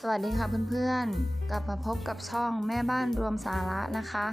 สวัสดีค่ะเพื่อนๆ กลับมาพบกับช่องแม่บ้านรวมสาระนะคะ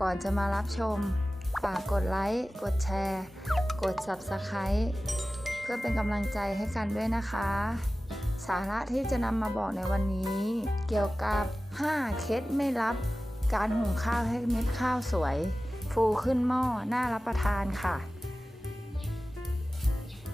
ก่อนจะมารับชม ฝากกดไลค์ กดแชร์ กด Subscribe เพื่อเป็นกำลังใจให้กันด้วยนะคะ สาระที่จะนำมาบอกในวันนี้ เกี่ยวกับ 5 เคล็ดไม่ลับ การหุงข้าวให้เม็ดข้าวสวย ฟูขึ้นหม้อน่ารับประทานค่ะ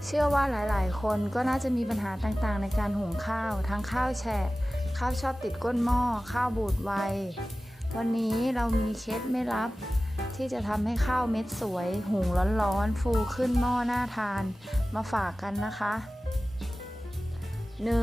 เชื่อว่าหลายๆ คนก็น่าจะมีปัญหาต่างๆ ในการหุงข้าว ทั้งข้าวแฉะ ข้าวชอบติดก้นหม้อ ข้าวบูดไว วันนี้เรามีเคล็ดไม่ลับ ที่จะทำให้ข้าวเม็ดสวย หุงร้อนๆ ฟูขึ้นหม้อหน่าทาน มาฝากกันนะคะ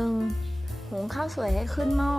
1. หุงข้าวสวยให้ขึ้นหม้อ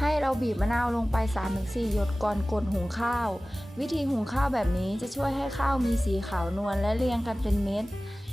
ให้เราบีบมะนาวลงไป 3-4 หยดก่อนกดหุงข้าว วิธีหุงข้าวแบบนี้จะช่วยให้ข้าวมีสีขาวนวลและเรียงกันเป็นเม็ด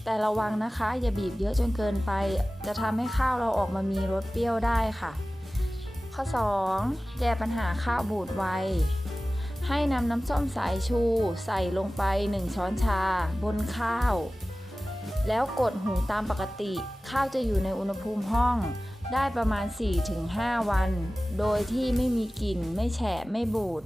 แต่ระวังนะคะ อย่าบีบเยอะจนเกินไป จะทำให้ข้าวเราออกมามีรสเปรี้ยวได้ค่ะ ข้อ 2. แก้ปัญหาข้าวบูดไว ให้นำน้ำส้มสายชู ใส่ลงไป 1 ช้อนชา บนข้าว แล้วกดหุงตามปกติ ข้าวจะอยู่ในอุณหภูมิห้องได้ประมาณ 4-5 วัน โดยที่ไม่มีกลิ่น ไม่แฉะ ไม่บูด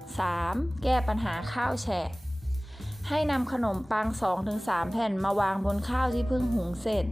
3. แก้ปัญหาข้าวแฉะ ให้นำขนมปัง 2-3 แผ่นมาวางบนข้าวที่เพิ่งหุงเสร็จ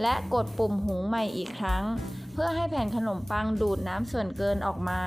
และกดปุ่มหุงใหม่อีกครั้ง เพื่อให้แผ่นขนมปังดูดน้ำส่วนเกินออกมา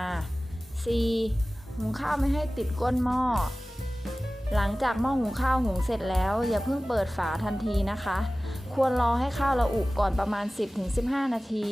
4. หุงข้าวไม่ให้ติดก้นหม้อ หลังจากหม้อหุงข้าวหุงเสร็จแล้ว อย่าเพิ่งเปิดฝาทันทีนะคะ ควรรอให้ข้าวระอุก่อนประมาณ 10-15 นาที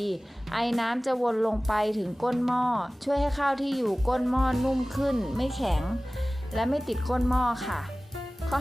ไอ้น้ำจะวนลงไปถึงก้นหม้อ ช่วยให้ข้าวที่อยู่ก้นหม้อนุ่มขึ้น ไม่แข็ง และไม่ติดก้นหม้อค่ะ ข้อ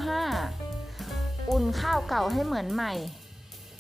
5. อุ่นข้าวเก่าให้เหมือนใหม่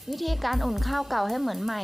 วิธีการอุ่นข้าวเก่าให้เหมือนใหม่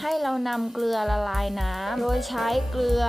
ให้เรานำเกลือละลายน้ำโดยใช้เกลือ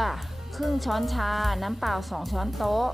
ครึ่งช้อนชา น้ำเปล่า 2 ช้อนโต๊ะ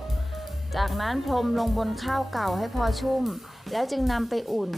จากนั้นพรมลงบนข้าวเก่าให้พอชุ่ม แล้วจึงนำไปอุ่น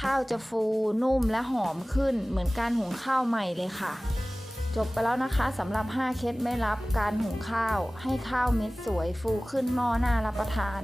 ข้าวจะฟูนุ่มและหอมขึ้น เหมือนการหุงข้าวใหม่เลยค่ะ จบไปแล้วนะคะสำหรับ 5 เคล็ดไม่ลับการหุงข้าว ให้ข้าวเม็ดสวยฟูขึ้นหม้อน่ารับประทาน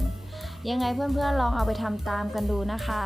ยังไงเพื่อนๆลองเอาไปทำตามกันดูนะคะ